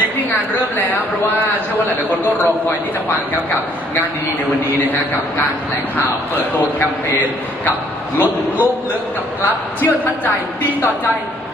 ยิ่งที่งานเริ่มแล้ว เพราะว่าเชื่อว่าหลายๆคนก็รอคอยที่จะฟังครับกับงานดีๆในวันนี้นะฮะกับการแถลงข่าวเปิดตัวแคมเปญกับลดโลกเลิกกับรับเที่ยวทัดใจดีต่อใจ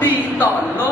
ดีต่อโล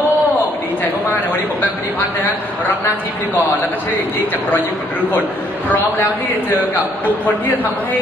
ก ดีใจมากๆในวันนี้ผมแบงค์ปฏิพัฒน์นะฮะรับหน้าที่พิธีกรแล้วก็เชื่ออย่างยิ่งจากรอยยิ้มของทุกคน พร้อมแล้วที่จะเจอกับบุคคลที่จะทำให้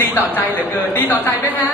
ดีต่อใจเหลือเกิน ดีต่อใจไหมฮะ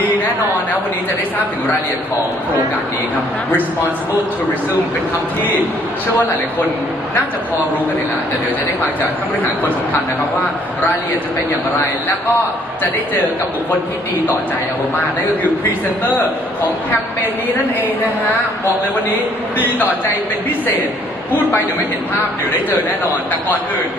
ดีแน่นอนนะวันนี้จะได้ทราบถึงรายละเอียดของโครงการนี้ครับ responsible tourism เป็นคำที่เชื่อว่าหลายๆคนน่าจะพอรู้กันเลยละแต่เดี๋ยวจะได้ฟังจากท่านบริหารคนสำคัญนะครับว่ารายละเอียดจะเป็นอย่างไร แล้วก็จะได้เจอกับบุคคลที่ดีต่อใจเอามากนั่นก็คือพรีเซนเตอร์ของแคมเปญนี้นั่นเองนะฮะบอกเลยวันนี้ดีต่อใจเป็นพิเศษ พูดไปเดี๋ยวไม่เห็นภาพเดี๋ยวได้เจอแน่นอน แต่ก่อนอื่น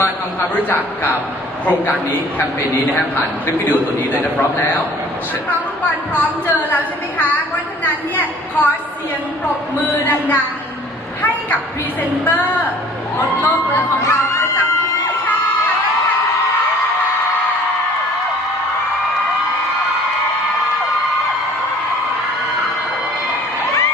มาทำความรู้จักกับโครงการนี้แคมเปญนี้นะฮะผ่านคลิปวิดีโอตัวนี้เลยนะพร้อมแล้ว น้องๆทุกคนพร้อมเจอแล้วใช่ไหมคะเพราะฉะนั้นเนี่ยขอเสียงปรบมือดังๆ ให้กับพรีเซนเตอร์ลดโลกเรือของเรา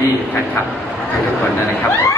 ที่แฟนคลับทุกทุกๆคนนะครับผม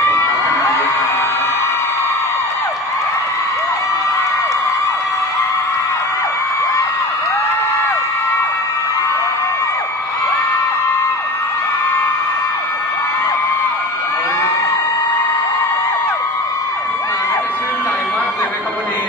มาน่าจะชื่นใจมากเลยไหมครับวันนี้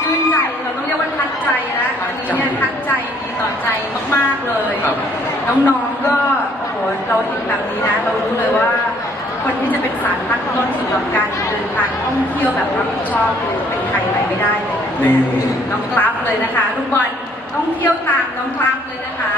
ชื่นใจเราต้องเรียกว่าทัดใจนะอันนี้เนี่ยทัดใจดีต่อใจมากๆเลย ครับ น้องๆก็โอ้โหเราเห็นแบบนี้นะ เรารู้เลยว่า คนที่จะเป็นสารตั้งต้นสำหรับการเดินทางท่องเที่ยวแบบรับผิดชอบเนี่ยเป็นใคร ไปไม่ได้เลย นี่น้องกราฟเลยนะคะทุกคนต้องเที่ยวตามน้องกราฟเลยนะคะ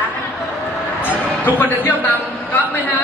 ทุกคนจะเที่ยวตามกลับไหมฮะ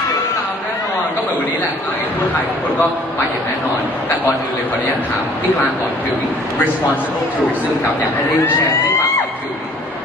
เที่ยวตามแน่นอน ก็เหมือนวันนี้แหละก็เห็นทั่วไทยทุกคนก็ไปอย่างแน่นอน แต่ก่อนอื่นเลยขออนุญาตถามพี่กลางก่อนถึง responsible tourism ครับอยากให้ได้แชร์ให้ฟังกันถึง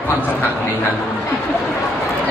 ความสำคัญตรงนี้นะ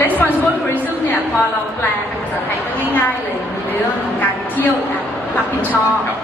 responsible tourism เนี่ยพอเราแปลเป็นภาษาไทยก็ง่าย ๆ เลย มีเรื่องของการเที่ยวอย่าง รับผิดชอบครับ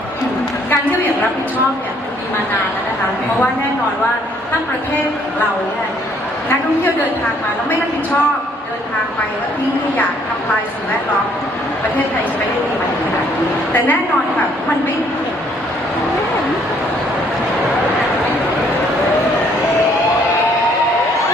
การเที่ยวอย่างรับผิดชอบเนี่ยมันมีมานานแล้วนะคะ เพราะว่าแน่นอนว่าถ้าประเทศของเราเนี่ยนักท่องเที่ยวเดินทางมาแล้วไม่รับผิดชอบเดินทางไปแล้วทิ้งขยะทำลายสิ่งแวดล้อมประเทศไทยจะไม่ได้ดีมาถึงขนาดนี้แต่แน่นอนค่ะมันไม่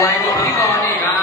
ไวกว่าพิธีกรอีกอะ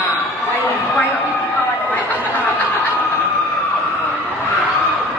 ไวไวกว่าพิธีกรไวกว่าพิธีกร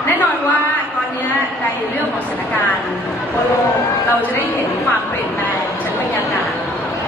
แน่นอนว่าตอนนี้ใน เรื่องของสถานการณ์ทั่วโลกเราจะได้เห็นความเปลี่ยนแปลงชั้นบรรยากาศ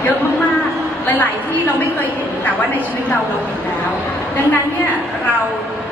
เยอะมากๆ หลาย ๆ ที่เราไม่เคยเห็นแต่ว่าในชีวิตเราเราเห็นแล้ว ดังนั้นเนี่ยเรา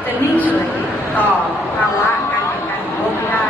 จะนิ่งเฉยต่อภาวะการเปลี่ยนแปลงของโลกไม่ได้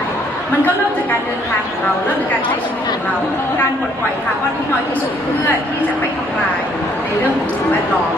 มันก็เริ่มจากการเดินทางของเราเริ่มจากการใช้ชีวิตของเรา การปลดปล่อยคาร์บอนที่น้อยที่สุดเพื่อที่จะไม่ทำลายในเรื่องของสิ่งแวดล้อม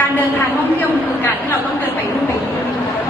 การเดินทางท่องเที่ยวมันคือการที่เราต้องเดินไปนู่นไปนี่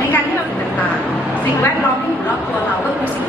ในการที่เราเดินต่างๆสิ่งแวดล้อมที่อยู่รอบตัวเราก็คือสิ่ง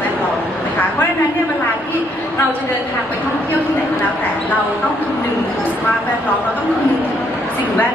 แว้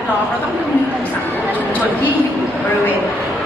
บริเวณ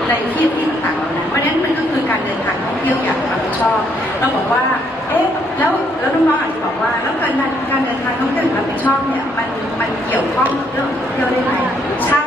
ในที่ที่ต่างๆเหล่านั้นเพราะฉะนั้นมันก็คือการเดินทางท่องเที่ยวอย่างรับผิดชอบ เราบอกว่า เอ๊ะ แล้วแล้วน้องๆอาจจะบอกว่า แล้วการการเดินทางท่องเที่ยวอย่างรับผิดชอบเนี่ย มันมันเกี่ยวข้องกับเรื่องท่องเที่ยวได้ไหมใช่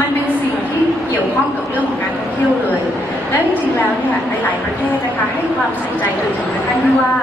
มันเป็นสิ่งที่เกี่ยวข้องกับเรื่องของการท่องเที่ยวเลย และจริงๆแล้วเนี่ยหลายๆประเทศนะคะให้ความใส่ใจจนถึงกระทั่งที่ว่า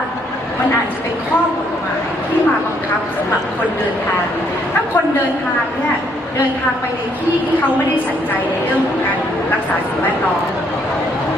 มันอาจจะเป็นข้อกฎหมายที่มาบังคับสำหรับคนเดินทาง ถ้าคนเดินทางเนี่ย เดินทางไปในที่ที่เขาไม่ได้ใส่ใจในเรื่องของการรักษาสิ่งแวดล้อม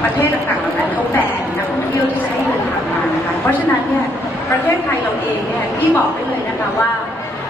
ประเทศต่างๆเหล่านั้นเขาแบนนักท่องเที่ยวที่ให้เดินทางมานะคะเพราะฉะนั้นเนี่ยประเทศไทยเราเองเนี่ยพี่บอกได้เลยนะคะว่า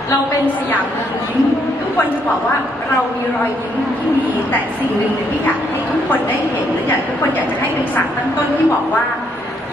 เราเป็นสยามเมืองยิ้ม ทุกคนจะบอกว่าเรามีรอยยิ้มที่มีแต่สิ่งหนึ่งที่อยากให้ทุกคนได้เห็นและอยากทุกคนอยากจะให้เป็นสารตั้งต้นที่บอกว่า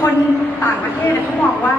คนต่างประเทศเขามองว่า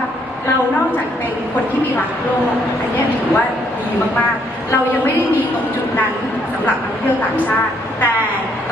เรานอกจากเป็นคนที่มีรักโลกอันนี้ถือว่า ดีมากๆ เรายังไม่ได้มีตรงจุดนั้นสำหรับนักท่องเที่ยวต่างชาติ แต่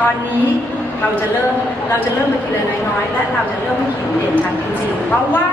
ตอนนี้เราจะเริ่มเราจะเริ่มไปทีละน้อยๆ และเราจะเริ่มให้เห็นเด่นชัดจริงๆ เพราะว่า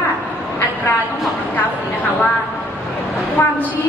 อัตราต้องบอกน้องกราฟอย่างนี้นะคะว่า ความชี้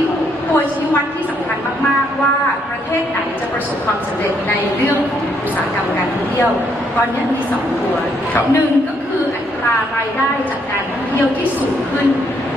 ตัวชี้วัดที่สำคัญมากๆ ว่าประเทศไหนจะประสบความสำเร็จในเรื่องของอุตสาหกรรมการท่องเที่ยว ตอนนี้มีสองตัวครับหนึ่งก็คืออัตรารายได้จากการท่องเที่ยวที่สูงขึ้น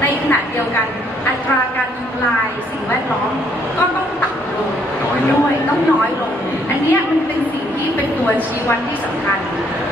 ในขณะเดียวกัน อัตราการทำลายสิ่งแวดล้อมก็ต้องต่ำลงน้อยลงด้วยต้องน้อยลง อันเนี้ยมันเป็นสิ่งที่เป็นตัวชี้วัดที่สำคัญ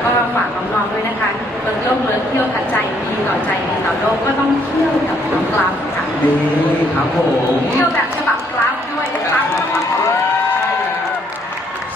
ก็ฝากน้องๆด้วยนะคะเลิกโลกเลิกเที่ยวทัดใจดีต่อใจดีต่อโลกก็ต้องเที่ยวกับน้องกลาฟค่ะนี่ครับผมเที่ยวแบบฉบับกราฟด้วยนะคะ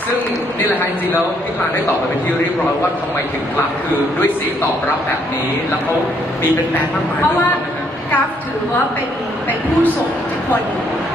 ซึ่งนี่แหละฮะจริงๆแล้วพี่กลางได้ตอบไปเป็นที่เรียบร้อยว่าทำไมถึงกลับคือด้วยเสียงตอบรับแบบนี้ แล้วเขามีเป็นแฟนมากมายเพราะว่าด้วยนะครับ กัฟถือว่าเป็นเป็นผู้ส่งอิทธิพล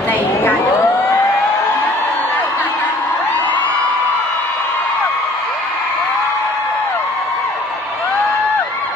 ในการ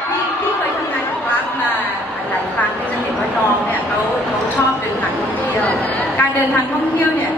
พี่พี่เคยทำงานกับกราฟมาหลายครั้งที่จะเห็นว่าน้องเนี่ยเขาเขาชอบเดินทางท่องเที่ยว การเดินทางท่องเที่ยวเนี่ย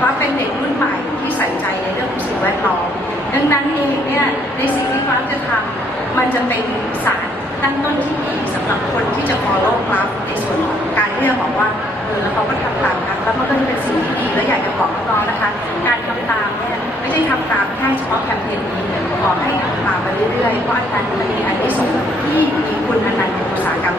ฟ้าเป็นเด็กรุ่นใหม่ที่ใส่ใจในเรื่องของสิ่งแวดล้อม ดังนั้นเองเนี่ยในสิ่งที่ฟ้าจะทำมันจะเป็นสารตั้งต้นที่ดีสำหรับคนที่จะ follow กราฟในส่วนของการที่จะบอกว่าเออแล้วเขาก็ทำตามกัน แล้วมันก็จะเป็นสิ่งที่ดีแล้วอยากจะบอกน้องๆนะคะ การทำตามเนี่ยไม่ใช่ทำตามแค่เฉพาะแคมเปญนี้ขอให้ทำตามไปเรื่อยๆเพราะอันนั้นมันมีอันที่ส่งที่มีคุณอันนั้นในอุตสาหกรรม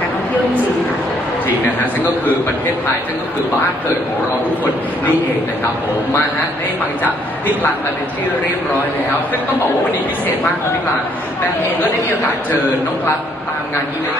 การท่องเที่ยวจริงๆค่ะจริงนะฮะซึ่งก็คือประเทศไทยซึ่งก็คือบ้านเกิดของเราทุกคนนี่เองนะครับผมมาฮะได้ฟังจากพี่กลางไปเป็นที่อเรียบร้อยแล้ว ซึ่งต้องบอกว่าวันนี้พิเศษมากครับพี่กลางแต่เองก็ได้มีโอกาสเจอน้องกลับตามงานอีเวน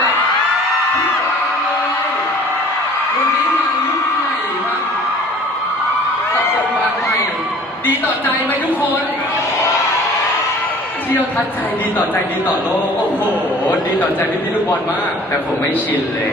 เที่ยวทัดใจดีต่อใจดีต่อโลก โอ้โห ดีต่อใจพี่พี่ลูกบอลมาก แต่ผมไม่ชินเลย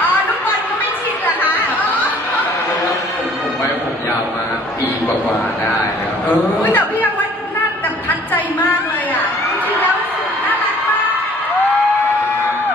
อ๋อลูกบอลก็ไม่ชินเหรอคะอ๋อผมผมไว้ผมยาวมาปีกว่าๆได้แล้วเอออุ๊ยแต่พี่ยังว่าน่าแบบทัดใจมากเลยอะจริงๆแล้วน่ารักมาก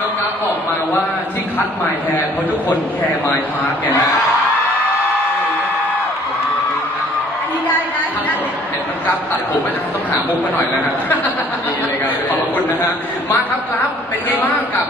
น้องกราฟบอกมาว่าที่คัดไมายแฮร์เพราะทุกคนแคร์ไมายพาร์ทไง มุกมาหน่อยแล้วฮะดีเลยครับขอบคุณนะฮะมาครับกราฟเป็นไงบ้างกับ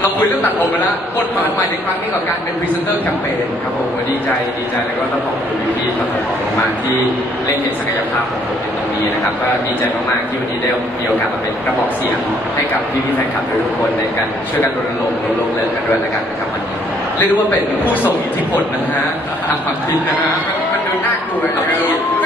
เราคุยเรื่องตัดผมไปแล้วบทบาทใหม่ในครั้งนี้กับการเป็นพรีเซนเตอร์แคมเปญครับผมวันดีใจดีใจแล้วก็ต้องขอบคุณพี่ๆทั้งสองมากๆที่เล่นเห็นศักยภาพของผมในตรงนี้นะครับก็ดีใจมากๆที่วันนี้ได้มีโอกาสมาเป็นกระบอกเสียงให้กับพี่ๆแฟนคลับทุกคนในการช่วยกันรณรงค์รณรงค์เลิกกันด้วยแล้วกันนะครับวันนี้เรียกได้ว่าเป็นผู้ทรงอิทธิพลนะฮะทางความคิดนะฮะมันดูน่ากลัวเอาไม่ไม่น่ากลัวสิ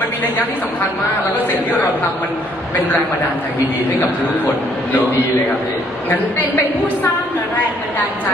มันมีนัยยะที่สำคัญมาก แล้วก็สิ่งที่เราทำมันเป็นแรงบันดาลใจดีๆให้กับทุกคนดีดีเลยครับพี่ งั้น เป็นเป็นผู้สร้างแรงบันดาลใจ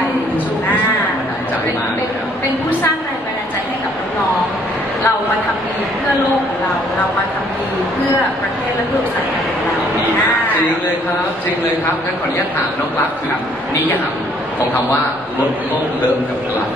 สุน่าบันดาลใจเป็นมากเป็นครับเป็นผู้สร้างแรงบันดาลใจให้กับน้องๆ เรามาทำดีเพื่อโลกของเรา เรามาทำดีเพื่อประเทศและเพื่ออุตสาหกรรมของเราอ่าจริงเลยครับ จริงเลยครับงั้นขออนุญาตถามน้องรักถึงนิยามของคำว่าลดโลกเลิมกับรัก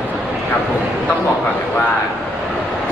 ครับผมต้องบอกก่อนเลยว่า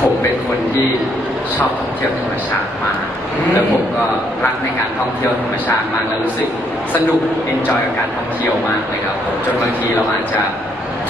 ผมเป็นคนที่ชอบท่องเที่ยวธรรมชาติมากอืมแล้วผมก็รักในการท่องเที่ยวธรรมชาติมาก แล้วรู้สึกสนุกเอนจอยกับการท่องเที่ยวมากเลยครับผมจนบางทีเราอาจจะ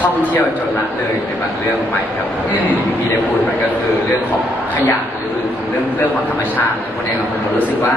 ท่องเที่ยวจนละเลยในบางเรื่องไปครับผมอย่างที่พี่ได้พูดไปก็คือเรื่องของขยะหรือของเรื่องเรื่องของธรรมชาติอะไรพวกนี้ครับผมผมรู้สึกว่า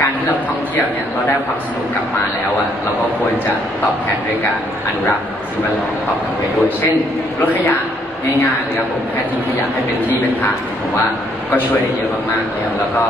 การที่เราท่องเที่ยวเนี่ยเราได้ความสนุกกลับมาแล้วอะเราก็ควรจะตอบแทนด้วยการอนุรักษ์สิ่งแวดล้อมตอบกลับไปด้วย เช่นลดขยะ ง่ายๆเลยครับผมแค่ทิ้งขยะให้เป็นที่เป็นทางผมว่าก็ช่วยได้เยอะมากๆเลยครับแล้วก็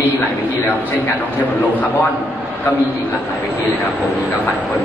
มีหลายวิธีแล้ว เช่นการท่องเที่ยวบนโลคาร์บอน ก็มีอีกหลากหลายวิธีเลยครับผมก็ฝากคน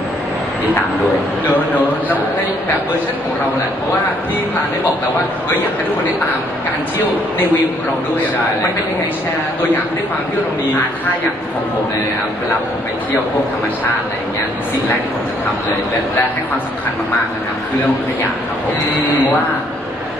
ติดตามด้วยเนอะเนอะแล้วในแบบเวอร์ชันของเราแหละเพราะว่าที่พานได้บอกแล้วว่าเฮ้ยอยากให้ทุกคนได้ตาม การเที่ยวในเวของเราด้วยอะใช่เลย มันเป็นยังไงแชร์ตัวอย่างให้ฟังที่เรามี อ่าถ้าอย่างของผมเลยนะครับเวลาผมไปเที่ยวพวกธรรมชาติอะไรอย่างเงี้ยสิ่งแรกที่ผมจะทำเลยและและให้ความสำคัญมากๆนะครับคือเรื่องของขยะครับผมอืม เพราะว่า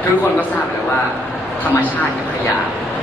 ทุกคนก็ทราบแล้วว่าธรรมชาติกับขยะ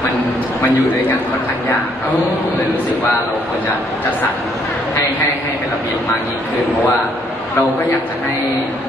มันมันอยู่ด้วยกันค่อนข้างยากครับผมผมเลยรู้สึกว่าเราควรจะจัดสรรให้ให้ให้เป็นระเบียบมากยิ่งขึ้นเพราะว่า เราก็อยากจะให้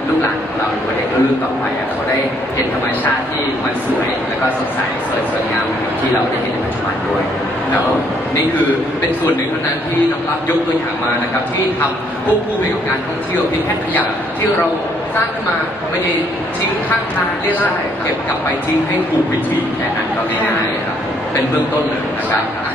ลูกหลานของเราหรือว่าเด็กรุ่นต่อไปอะเขาได้เห็นธรรมชาติที่มันสวย แล้วก็สดใสสวยสวยงามเหมือนที่เราได้เห็นในปัจจุบันด้วยเนาะนี่คือเป็นส่วนหนึ่งเท่านั้นที่น้องรับยกตัวอย่างมานะครับ ที่ทำควบคู่ไปกับการท่องเที่ยวเพียงแค่ขยะที่เราสร้างขึ้นมาไม่ได้ทิ้งข้างทางเรียกว่าเก็บกลับไปทิ้งให้ถูกวิธีแค่นั้นก็ง่ายๆครับเป็นเบื้องต้นเลยนะครับอะ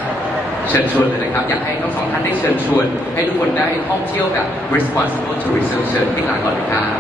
เชิญชวนเลยนะครับ อยากให้ทั้งสองท่านได้เชิญชวน ให้ทุกคนได้ท่องเที่ยวแบบ responsible tourism เชิญที่ลานก่อนเลยครับ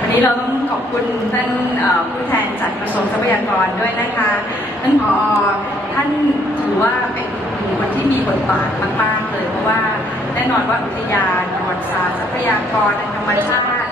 วันนี้เราต้องขอบคุณท่านเอ่อผู้แทนจากกระทรวงทรัพยากรด้วยนะคะท่านผอท่านถือว่าเป็นคนที่มีบทบาทมาก ๆ เลย เพราะว่าแน่นอนว่าอุทยานประวัติศาสตร์ทรัพยากรทางธรรมชาติ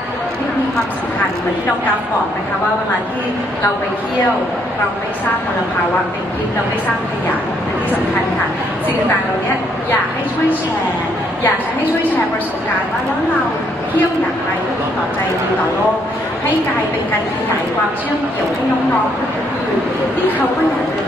มีความสำคัญเหมือนที่น้องกราฟบอกนะคะว่าเวลาที่เราไปเที่ยว เราไม่สร้างมลภาวะเป็นพิษเราไม่สร้างขยะและที่สำคัญค่ะ สิ่งต่างๆเหล่านี้อยากให้ช่วยแชร์ อยากให้ช่วยแชร์ประสบการณ์ว่าแล้วเราเที่ยวอย่างไรที่ดีต่อใจดีต่อโลก ให้กลายเป็นการขยายความเชื่อมเกี่ยวให้น้องๆคนอื่นที่เขาก็อยากเดิน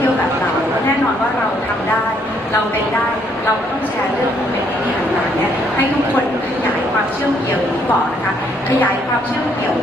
เที่ยวแบบเราแล้วแน่นอนว่าเราทำได้ เราเป็นได้ เราก็ต้องแชร์เรื่องของเป็นที่ต่างๆเนี่ยให้ทุกคนขยายความเชื่อมเกี่ยวอย่างที่บอกนะคะ ขยายความเชื่อมเกี่ยว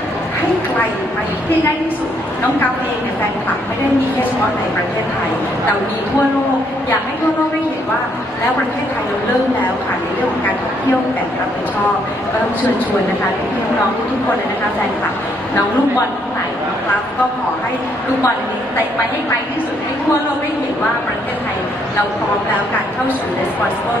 ให้ไกลไปให้ได้ที่สุด น้องกาเองเนี่ยแฟนคลับไม่ได้มีแค่เฉพาะในประเทศไทย แต่มีทั่วโลก อยากให้ทั่วโลกได้เห็นว่า แล้วประเทศไทยเราเริ่มแล้วค่ะในเรื่องของการท่องเที่ยวแบบรับผิดชอบก็ต้องเชิญชวนนะคะพี่ๆน้องทุกคนเลยนะคะแฟนคลับน้องลูกบอลทั้งหลายนะครับก็ขอให้ลูกบอลนนี้เตะไปให้ไกลที่สุดให้ ทั่วโลกได้เห็นว่าประเทศไทยเราพร้อมแล้วการเข้าสู่ responsible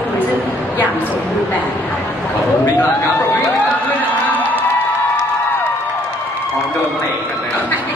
tourism อย่างสมบูรณ์แบบค่ะขอบคุณพี่กลาครับปรบมือให้กับพี่กลางด้วยนะครับ พร้อมโดนเตะกันเลยครับ ไม่ใ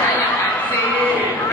ช่อย่างนั้นสิแหม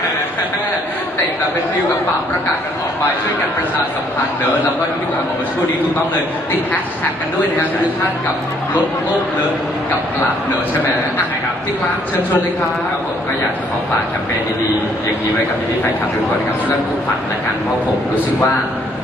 แต่แต่เป็นฟิลแบบปากประกาศกัน ออกไปช่วยกันประชาสัมพันธ์เนอะแล้วก็ที่พี่กลางบอกมาช่วงนี้ถูกต้องเลยติดแฮชแท็กกันด้วยนะครับทุกท่านกับลดโลกเลิศกับกลับเนอะใช่ไหมอะครับพี่กลางเชิญชวนเลยครัครับบผมก็อยากจะขอฝากแคมเปญดีๆอย่างนี้ไว้กับพี่ๆแฟนคลับทุกคนนะครับเรื่องปลูกฝังและกันเพราะผมรู้สึกว่า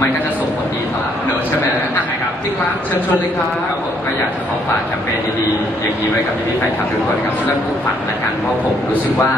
มันก็จะส่งผลดีต่อเนอะใช่ไหมอะครับพี่กลางเชิญชวนเลยครัครับบผมก็อยากจะขอฝากแคมเปญดีๆอย่างนี้ไว้กับพี่ๆแฟนคลับทุกคนนะครับเรื่องปลูกฝังและกันเพราะผมรู้สึกว่า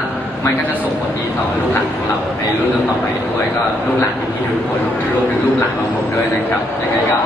มันก็จะส่งผลดีต่อลูกหลานของเราในรุ่นต่อไปด้วยก็ลูกหลานพี่ๆทุกคนรวมถึงลูกหลานของผมด้วยนะครับยังไงก็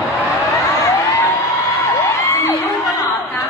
จะมีลูกก็หรอคะ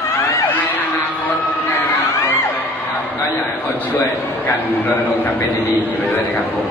ในอนาคตในอนาคตเลยนะครับก็อยากให้คนช่วยกันรณรงค์แคมเปญดีๆนี้ไปด้วยนะครับผม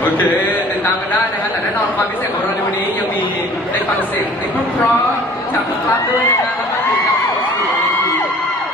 โอเค ตามกันได้นะฮะแต่แน่นอนความพิเศษของเราในวันนี้ยังมีได้ฟังเสียงเพลงเพราะจากทุกท่านด้วยนะฮะแล้วก็มีการโชว์สื่อเวที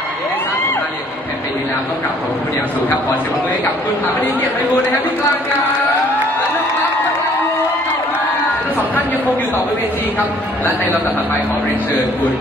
อันนี้ได้ทราบถึงรายละเอียดของแคมเปญนี้แล้วต้องกลับขอบคุณอย่างสูครับขอเสียงปรบมือให้กับคุณถามดีเกียรติไพบูลย์นะฮะพี่กลางครับและน้องครับท่านนาขอบคุณทั้งสองท่านยังคงอยู่ต่อบนเวทีครับ และในลำดับต่อไปขอเรียนเชิญคุณ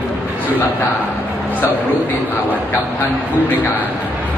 สุรัตดาสรุติลาวันกับท่านผู้บริการ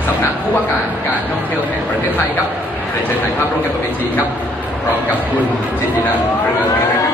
สำนักผู้ว่าการการท่องเที่ยวแห่งประเทศไทยครับเรียนเชิญถ่ายภาพร่วมกันบนเวทีครับับคุณจิตินันเรืองเรือง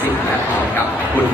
สิ่งแวดล้อมกับคุณ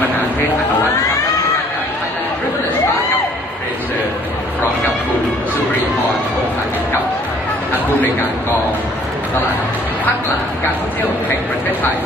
มนาเทศอนวัฒครับท่านประธานใหญ่ไทยแลนด์ริเอร์เลสบารับเรเชอร์พร้อมกับคุณสุริพรโภคานิตกับท่านผู้ในการกองตลาดภาคกลางการท่องเที่ยวแห่งประเทศไทย